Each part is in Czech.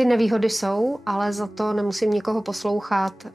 ty nevýhody jsou, ale za to nemusím nikoho poslouchat, eh,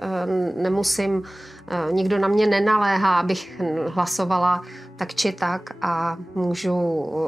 nemusím, eh, nikdo na mě nenaléhá, abych hlasovala tak či tak a můžu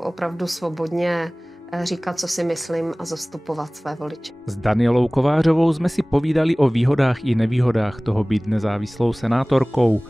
opravdu svobodně eh, říkat, co si myslím a zastupovat své voliče. S Danielou Kovářovou jsme si povídali o výhodách i nevýhodách toho být nezávislou senátorkou.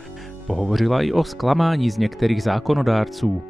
Pohovořila i o zklamání z některých zákonodárců.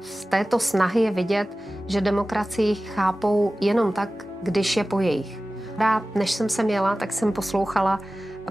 Z této snahy je vidět, že demokracii chápou jenom tak, když je po jejich. Rád, než jsem se měla, tak jsem poslouchala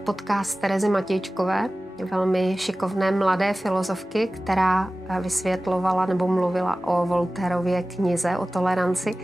podcast Terezy Matějčkové, velmi šikovné mladé filozofky, která vysvětlovala nebo mluvila o Volterově knize o toleranci.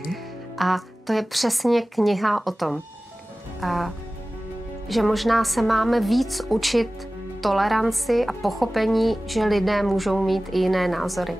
A to je přesně kniha o tom, že možná se máme víc učit toleranci a pochopení, že lidé můžou mít i jiné názory.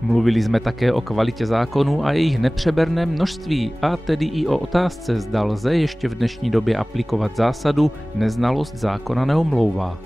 Mluvili jsme také o kvalitě zákonů a jejich nepřeberném množství, a tedy i o otázce, zda lze ještě v dnešní době aplikovat zásadu neznalost zákona neomlouvá.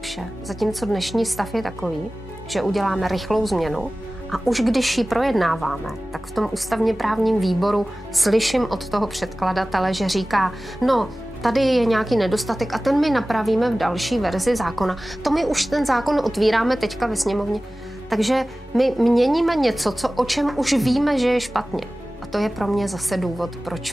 Vše. Zatímco dnešní stav je takový, že uděláme rychlou změnu a už když ji projednáváme, tak v tom ústavně právním výboru slyším od toho předkladatele, že říká, no, tady je nějaký nedostatek a ten my napravíme v další verzi zákona. To my už ten zákon otvíráme teďka ve sněmovně. Takže my měníme něco, co, o čem už víme, že je špatně. A to je pro mě zase důvod, proč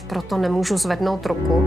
proto nemůžu zvednout ruku.